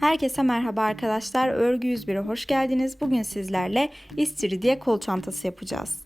Herkese merhaba arkadaşlar. Örgü 101'e hoş geldiniz. Bugün sizlerle istiridye kol çantası yapacağız.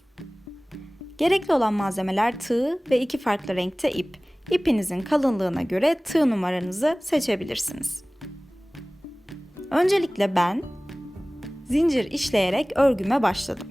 Gerekli olan malzemeler tığ ve iki farklı renkte ip. İpinizin kalınlığına göre tığ numaranızı seçebilirsiniz. Öncelikle ben zincir işleyerek örgüme başladım.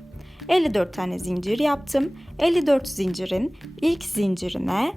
54 tane zincir yaptım. 54 zincirin ilk zincirine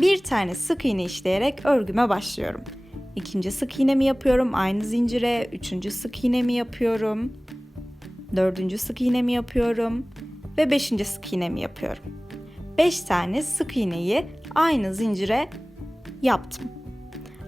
bir tane sık iğne işleyerek örgüme başlıyorum. İkinci sık iğnemi yapıyorum aynı zincire. Üçüncü sık iğnemi yapıyorum. Dördüncü sık iğnemi yapıyorum. Ve beşinci sık iğnemi yapıyorum. Beş tane sık iğneyi aynı zincire yaptım.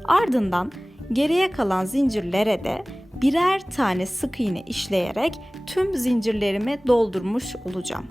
Ardından geriye kalan zincirlere de birer tane sık iğne işleyerek tüm zincirlerimi doldurmuş olacağım.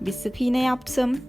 Bir sık iğne yaptım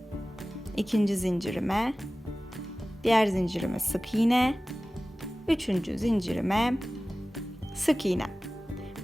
ikinci zincirime, diğer zincirime sık iğne, üçüncü zincirime sık iğne.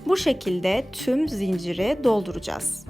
Bu şekilde tüm zinciri dolduracağız.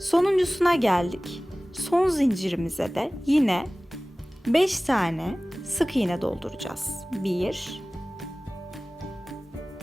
Sonuncusuna geldik. Son zincirimize de yine 5 tane sık iğne dolduracağız. 1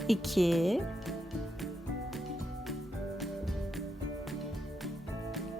2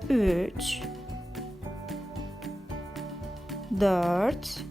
3 4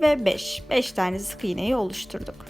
ve 5. 5 tane sık iğneyi oluşturduk.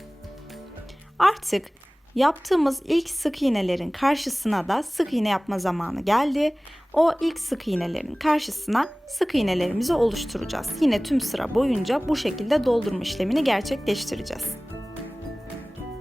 Artık yaptığımız ilk sık iğnelerin karşısına da sık iğne yapma zamanı geldi. O ilk sık iğnelerin karşısına sık iğnelerimizi oluşturacağız. Yine tüm sıra boyunca bu şekilde doldurma işlemini gerçekleştireceğiz.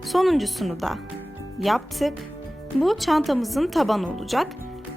Sonuncusunu da yaptık. Bu çantamızın tabanı olacak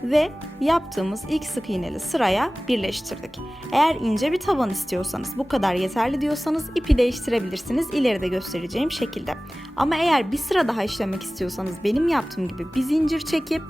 ve yaptığımız ilk sık iğneli sıraya birleştirdik. Eğer ince bir taban istiyorsanız bu kadar yeterli diyorsanız ipi değiştirebilirsiniz ileride göstereceğim şekilde. Ama eğer bir sıra daha işlemek istiyorsanız benim yaptığım gibi bir zincir çekip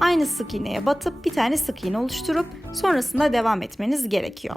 aynı sık iğneye batıp bir tane sık iğne oluşturup sonrasında devam etmeniz gerekiyor.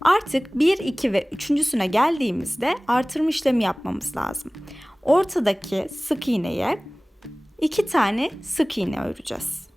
Artık 1, 2 ve 3.süne geldiğimizde artırma işlemi yapmamız lazım. Ortadaki sık iğneye 2 tane sık iğne öreceğiz.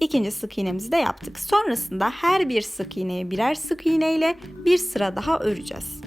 İkinci sık iğnemizi de yaptık. Sonrasında her bir sık iğneye birer sık iğne ile bir sıra daha öreceğiz.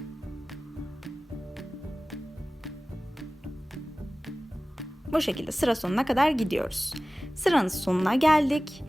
Bu şekilde sıra sonuna kadar gidiyoruz. Sıranın sonuna geldik.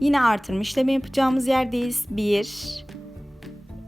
Yine artırma işlemi yapacağımız yerdeyiz. 1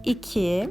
2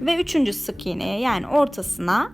ve üçüncü sık iğneye yani ortasına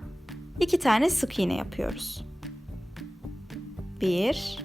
iki tane sık iğne yapıyoruz. 1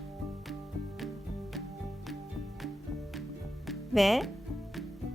ve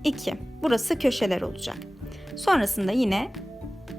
2. Burası köşeler olacak. Sonrasında yine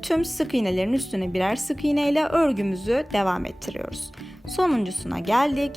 tüm sık iğnelerin üstüne birer sık iğne ile örgümüzü devam ettiriyoruz. Sonuncusuna geldik.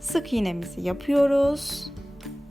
Sık iğnemizi yapıyoruz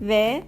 ve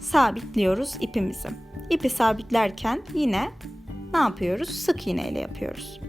sabitliyoruz ipimizi. İpi sabitlerken yine ne yapıyoruz? Sık iğne ile yapıyoruz.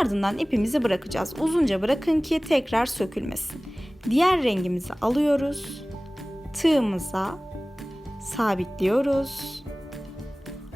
Ardından ipimizi bırakacağız. Uzunca bırakın ki tekrar sökülmesin. Diğer rengimizi alıyoruz. Tığımıza sabitliyoruz.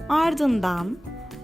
Ardından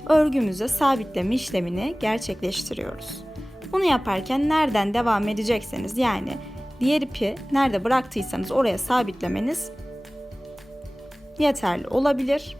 örgümüze sabitleme işlemini gerçekleştiriyoruz. Bunu yaparken nereden devam edecekseniz yani diğer ipi nerede bıraktıysanız oraya sabitlemeniz yeterli olabilir.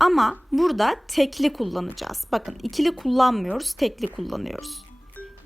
Ama burada tekli kullanacağız. Bakın ikili kullanmıyoruz, tekli kullanıyoruz.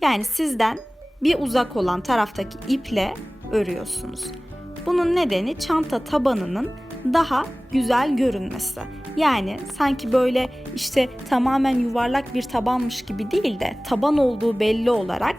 Yani sizden bir uzak olan taraftaki iple örüyorsunuz. Bunun nedeni çanta tabanının daha güzel görünmesi. Yani sanki böyle işte tamamen yuvarlak bir tabanmış gibi değil de taban olduğu belli olarak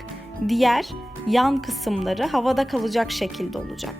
diğer yan kısımları havada kalacak şekilde olacak.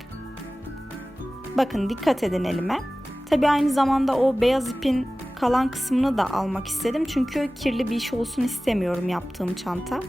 Bakın dikkat edin elime. Tabi aynı zamanda o beyaz ipin kalan kısmını da almak istedim. Çünkü kirli bir iş olsun istemiyorum yaptığım çanta.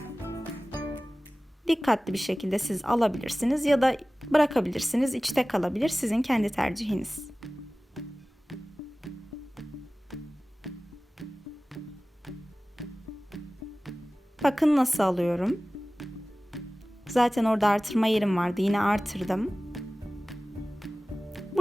Dikkatli bir şekilde siz alabilirsiniz ya da bırakabilirsiniz. İçte kalabilir. Sizin kendi tercihiniz. Bakın nasıl alıyorum. Zaten orada artırma yerim vardı. Yine artırdım.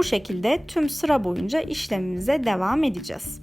Şekilde tüm sıra boyunca işlemimize devam edeceğiz.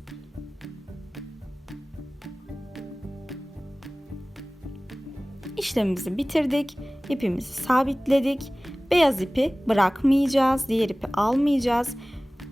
işlemimizi bitirdik. İpimizi sabitledik. Beyaz ipi bırakmayacağız. Diğer ipi almayacağız.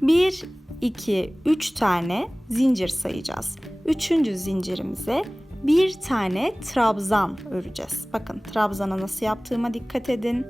1, 2, 3 tane zincir sayacağız. Üçüncü zincirimize bir tane trabzan öreceğiz. Bakın trabzana nasıl yaptığıma dikkat edin.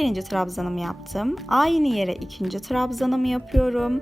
Birinci trabzanımı yaptım. Aynı yere ikinci trabzanımı yapıyorum.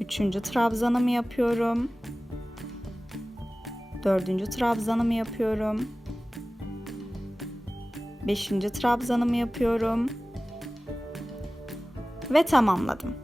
Üçüncü trabzanımı yapıyorum. Dördüncü trabzanımı yapıyorum. Beşinci trabzanımı yapıyorum. Ve tamamladım.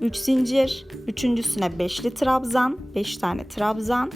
3 zincir, üçüncüsüne beşli trabzan, 5 tane trabzan.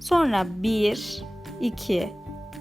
Sonra 1, 2,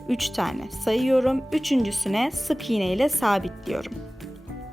3 tane sayıyorum. Üçüncüsüne sık iğne ile sabitliyorum.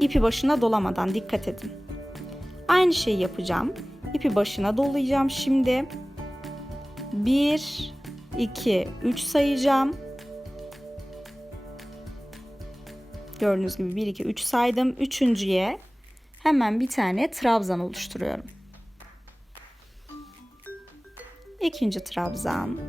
İpi başına dolamadan dikkat edin. Aynı şeyi yapacağım. İpi başına dolayacağım şimdi. 1, 2, 3 sayacağım. Gördüğünüz gibi 1, 2, 3 saydım. Üçüncüye hemen bir tane trabzan oluşturuyorum. İkinci trabzan.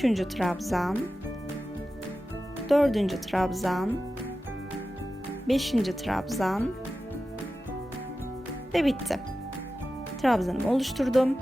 Üçüncü trabzan. Dördüncü trabzan. Beşinci trabzan. Ve bitti. Trabzanımı oluşturdum.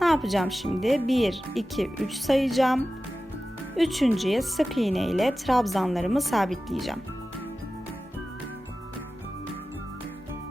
Ne yapacağım şimdi? 1, 2, 3 sayacağım. Üçüncüye sık iğne ile trabzanlarımı sabitleyeceğim.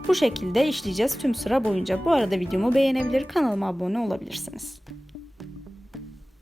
Bu şekilde işleyeceğiz tüm sıra boyunca. Bu arada videomu beğenebilir, kanalıma abone olabilirsiniz.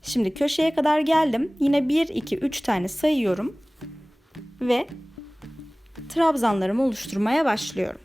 Şimdi köşeye kadar geldim. Yine 1, 2, 3 tane sayıyorum. Ve trabzanlarımı oluşturmaya başlıyorum.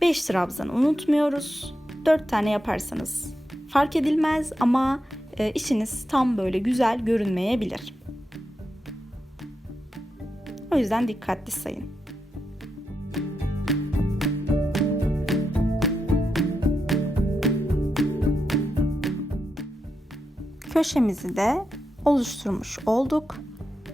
Beş trabzanı unutmuyoruz. 4 tane yaparsanız fark edilmez ama e, işiniz tam böyle güzel görünmeyebilir. O yüzden dikkatli sayın. Köşemizi de oluşturmuş olduk.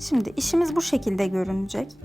Şimdi işimiz bu şekilde görünecek.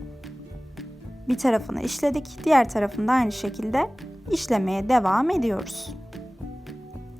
Bir tarafını işledik, diğer tarafını da aynı şekilde işlemeye devam ediyoruz.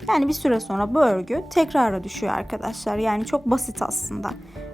Yani bir süre sonra bu örgü tekrara düşüyor arkadaşlar. Yani çok basit aslında.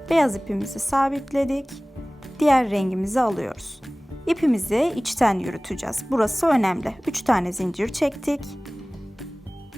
Beyaz ipimizi sabitledik. Diğer rengimizi alıyoruz. İpimizi içten yürüteceğiz. Burası önemli. 3 tane zincir çektik.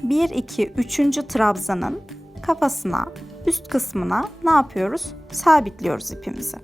1 2 3. trabzanın kafasına, üst kısmına ne yapıyoruz? Sabitliyoruz ipimizi.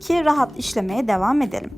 Ki rahat işlemeye devam edelim.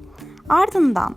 Ardından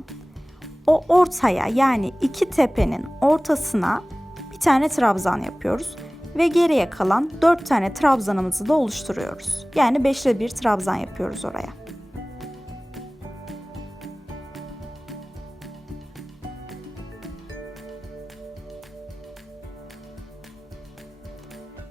o ortaya yani iki tepenin ortasına bir tane trabzan yapıyoruz ve geriye kalan 4 tane trabzanımızı da oluşturuyoruz. Yani 5'le bir trabzan yapıyoruz oraya.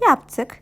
Yaptık.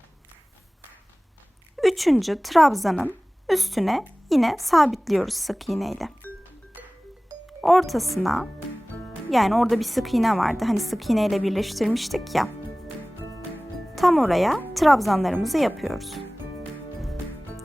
Üçüncü trabzanın üstüne yine sabitliyoruz sık iğneyle. Ortasına yani orada bir sık iğne vardı. Hani sık iğneyle birleştirmiştik ya. Tam oraya trabzanlarımızı yapıyoruz.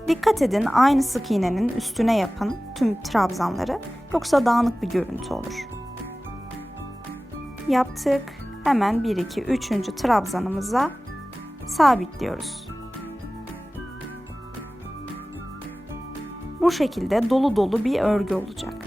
Dikkat edin aynı sık iğnenin üstüne yapın tüm trabzanları yoksa dağınık bir görüntü olur. Yaptık. Hemen 1 2 3. trabzanımıza sabitliyoruz. Bu şekilde dolu dolu bir örgü olacak.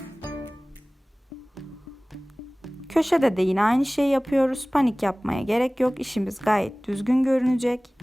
Köşede de yine aynı şeyi yapıyoruz. Panik yapmaya gerek yok. İşimiz gayet düzgün görünecek.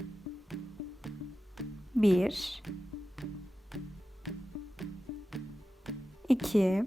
1 2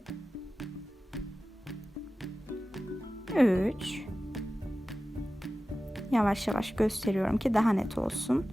3 Yavaş yavaş gösteriyorum ki daha net olsun.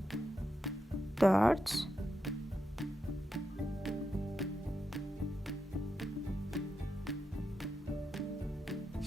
4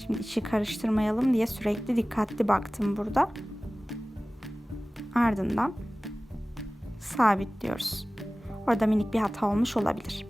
Şimdi içi karıştırmayalım diye sürekli dikkatli baktım burada. Ardından sabitliyoruz. Orada minik bir hata olmuş olabilir.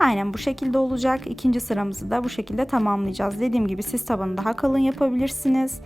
Aynen bu şekilde olacak. İkinci sıramızı da bu şekilde tamamlayacağız. Dediğim gibi siz tabanı daha kalın yapabilirsiniz.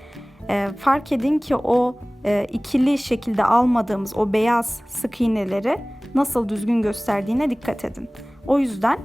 E, fark edin ki o e, ikili şekilde almadığımız o beyaz sık iğneleri nasıl düzgün gösterdiğine dikkat edin. O yüzden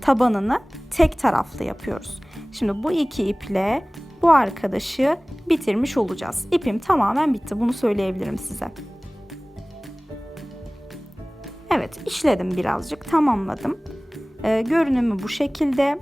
tabanını tek taraflı yapıyoruz. Şimdi bu iki iple bu arkadaşı bitirmiş olacağız. İpim tamamen bitti. Bunu söyleyebilirim size. Evet işledim birazcık tamamladım. Ee, görünümü bu şekilde.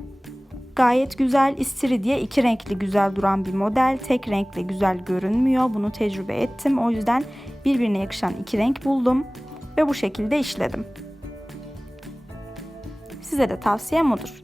Gayet güzel istiridye iki renkli güzel duran bir model. Tek renkle güzel görünmüyor. Bunu tecrübe ettim. O yüzden birbirine yakışan iki renk buldum. Ve bu şekilde işledim. Size de tavsiyem odur.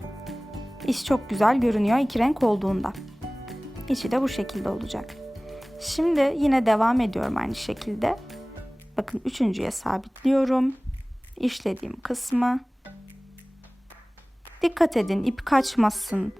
İş çok güzel görünüyor iki renk olduğunda. İçi de bu şekilde olacak. Şimdi yine devam ediyorum aynı şekilde. Bakın üçüncüye sabitliyorum. İşlediğim kısmı. Dikkat edin ip kaçmasın.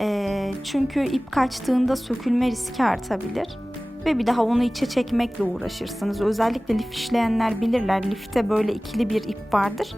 E, çünkü ip kaçtığında sökülme riski artabilir. Ve bir daha onu içe çekmekle uğraşırsınız. Özellikle lif işleyenler bilirler. Lifte böyle ikili bir ip vardır.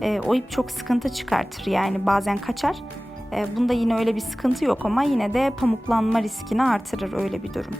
E, o ip çok sıkıntı çıkartır. Yani bazen kaçar. E, bunda yine öyle bir sıkıntı yok ama yine de pamuklanma riskini artırır öyle bir durum.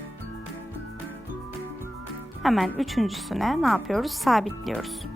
Hemen üçüncüsüne ne yapıyoruz? Sabitliyoruz.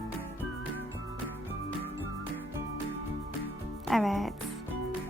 Evet.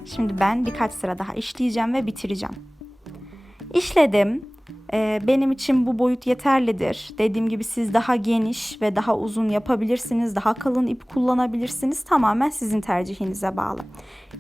Şimdi ben birkaç sıra daha işleyeceğim ve bitireceğim. İşledim. Ee, benim için bu boyut yeterlidir. Dediğim gibi siz daha geniş ve daha uzun yapabilirsiniz. Daha kalın ip kullanabilirsiniz. Tamamen sizin tercihinize bağlı.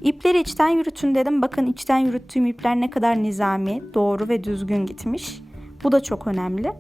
İpleri içten yürütün dedim. Bakın içten yürüttüğüm ipler ne kadar nizami, doğru ve düzgün gitmiş. Bu da çok önemli.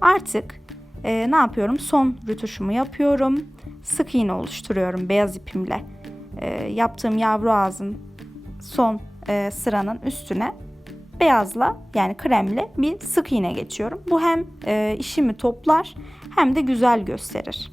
Artık e, ne yapıyorum? Son rütuşumu yapıyorum. Sık iğne oluşturuyorum beyaz ipimle. E, yaptığım yavru ağzın son e, sıranın üstüne beyazla yani kremle bir sık iğne geçiyorum. Bu hem e, işimi toplar hem de güzel gösterir.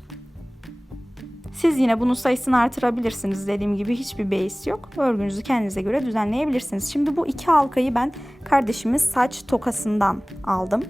Siz yine bunun sayısını artırabilirsiniz. Dediğim gibi hiçbir beis yok. Örgünüzü kendinize göre düzenleyebilirsiniz. Şimdi bu iki halkayı ben kardeşimin saç tokasından aldım.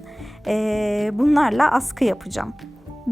Ee, bunlarla askı yapacağım.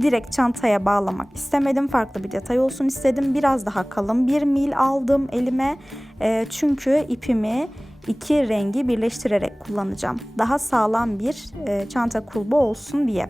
Direkt çantaya bağlamak istemedim. Farklı bir detay olsun istedim. Biraz daha kalın bir mil aldım elime. Ee, çünkü ipimi iki rengi birleştirerek kullanacağım. Daha sağlam bir e, çanta kulbu olsun diye.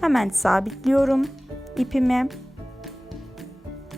Hemen sabitliyorum ipimi.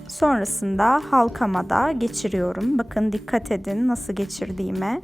Sonrasında halkama da geçiriyorum. Bakın dikkat edin nasıl geçirdiğime.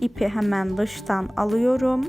İpi hemen dıştan alıyorum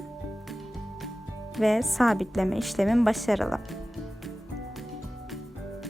ve sabitleme işlemim başarılı.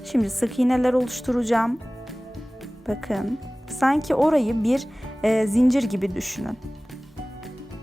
Şimdi sık iğneler oluşturacağım. Bakın sanki orayı bir e, zincir gibi düşünün.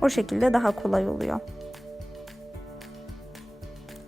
O şekilde daha kolay oluyor.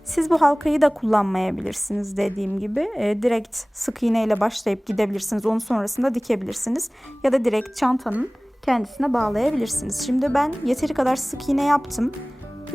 Siz bu halkayı da kullanmayabilirsiniz dediğim gibi. E, direkt sık iğne ile başlayıp gidebilirsiniz. Onun sonrasında dikebilirsiniz. Ya da direkt çantanın kendisine bağlayabilirsiniz. Şimdi ben yeteri kadar sık iğne yaptım.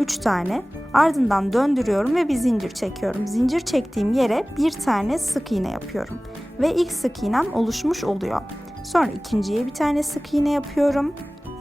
3 tane. Ardından döndürüyorum ve bir zincir çekiyorum. Zincir çektiğim yere bir tane sık iğne yapıyorum. Ve ilk sık iğnem oluşmuş oluyor. Sonra ikinciye bir tane sık iğne yapıyorum.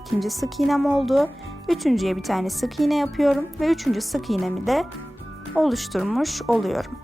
İkinci sık iğnem oldu. Üçüncüye bir tane sık iğne yapıyorum ve üçüncü sık iğnemi de oluşturmuş oluyorum.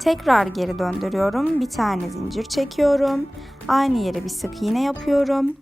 Tekrar geri döndürüyorum. Bir tane zincir çekiyorum. Aynı yere bir sık iğne yapıyorum.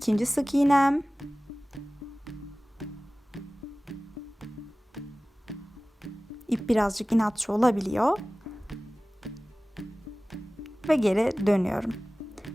İkinci sık iğnem. İp birazcık inatçı olabiliyor. Ve geri dönüyorum.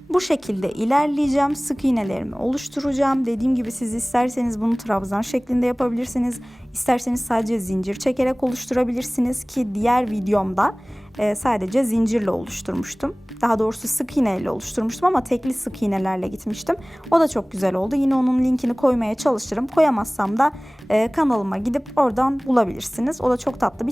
Bu şekilde ilerleyeceğim. Sık iğnelerimi oluşturacağım. Dediğim gibi siz isterseniz bunu trabzan şeklinde yapabilirsiniz. İsterseniz sadece zincir çekerek oluşturabilirsiniz ki diğer videomda e, sadece zincirle oluşturmuştum. Daha doğrusu sık iğneyle oluşturmuştum ama tekli sık iğnelerle gitmiştim. O da çok güzel oldu. Yine onun linkini koymaya çalışırım. Koyamazsam da e, kanalıma gidip oradan bulabilirsiniz. O da çok tatlı bir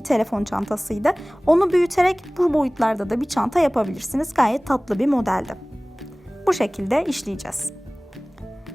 telefon çantasıydı. Onu büyüterek bu boyutlarda da bir çanta yapabilirsiniz. Gayet tatlı bir modeldi. Bu şekilde işleyeceğiz.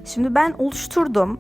Şimdi ben oluşturdum.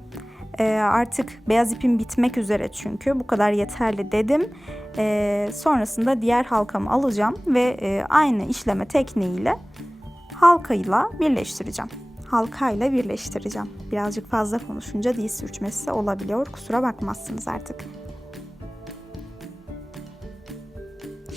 Ee, artık beyaz ipim bitmek üzere çünkü bu kadar yeterli dedim. Ee, sonrasında diğer halkamı alacağım ve e, aynı işleme tekniğiyle halkayla birleştireceğim. Halkayla birleştireceğim. Birazcık fazla konuşunca dil sürçmesi olabiliyor. Kusura bakmazsınız artık.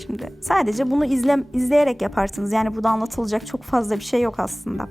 Şimdi sadece bunu izle, izleyerek yaparsınız. Yani burada anlatılacak çok fazla bir şey yok aslında.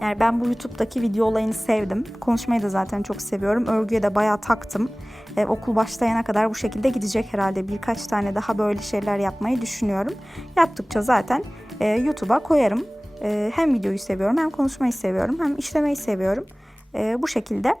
Yani ben bu YouTube'daki video olayını sevdim. Konuşmayı da zaten çok seviyorum. Örgüye de bayağı taktım. E, okul başlayana kadar bu şekilde gidecek herhalde. Birkaç tane daha böyle şeyler yapmayı düşünüyorum. Yaptıkça zaten e, YouTube'a koyarım. E, hem videoyu seviyorum hem konuşmayı seviyorum hem işlemeyi seviyorum. E, bu şekilde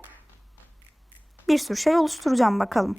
bir sürü şey oluşturacağım bakalım.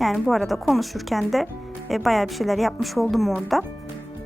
Yani bu arada konuşurken de e, bayağı bir şeyler yapmış oldum orada.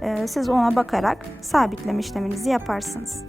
E, siz ona bakarak sabitleme işleminizi yaparsınız.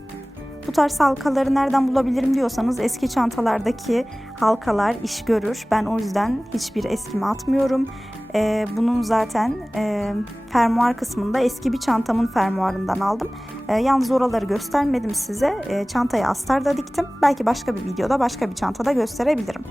Bu tarz halkaları nereden bulabilirim diyorsanız eski çantalardaki halkalar iş görür. Ben o yüzden hiçbir eskime atmıyorum. E, bunun zaten e, fermuar kısmında eski bir çantamın fermuarından aldım. E, yalnız oraları göstermedim size. E, çantaya astar da diktim. Belki başka bir videoda başka bir çantada gösterebilirim.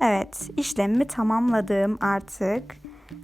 Evet, işlemimi tamamladım artık.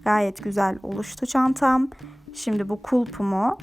Gayet güzel oluştu çantam. Şimdi bu kulpumu,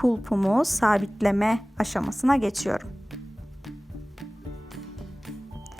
kulpumu sabitleme aşamasına geçiyorum.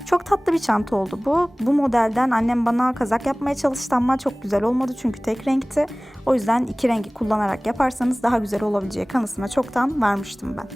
Çok tatlı bir çanta oldu bu. Bu modelden annem bana kazak yapmaya çalıştı ama çok güzel olmadı çünkü tek renkti. O yüzden iki rengi kullanarak yaparsanız daha güzel olabileceği kanısına çoktan varmıştım ben.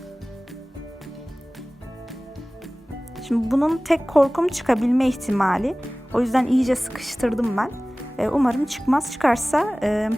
Şimdi bunun tek korkum çıkabilme ihtimali. O yüzden iyice sıkıştırdım ben. E, umarım çıkmaz. Çıkarsa e,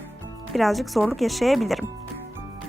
birazcık zorluk yaşayabilirim.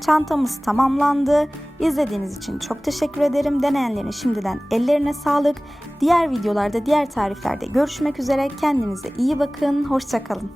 Çantamız tamamlandı. İzlediğiniz için çok teşekkür ederim. Deneyenlerin şimdiden ellerine sağlık. Diğer videolarda, diğer tariflerde görüşmek üzere. Kendinize iyi bakın. Hoşçakalın.